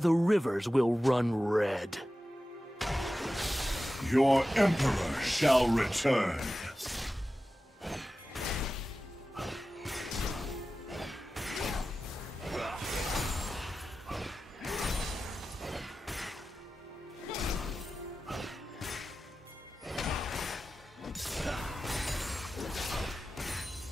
the rivers will run red. Your Emperor shall return.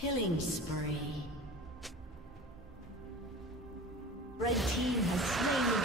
Killing spree. Red team has slain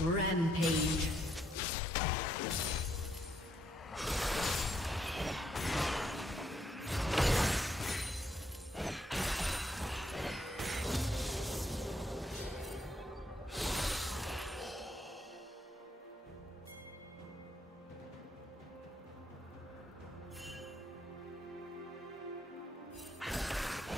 Rampage.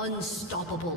Unstoppable.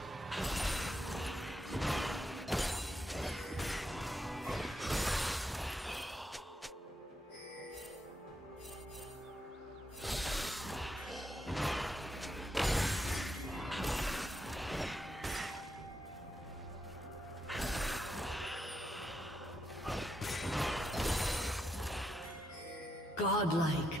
Godlike.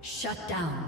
Shut down.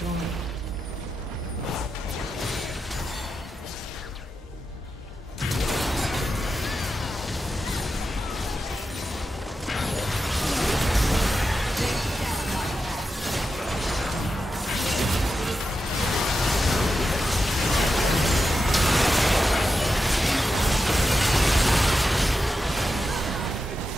destroyed.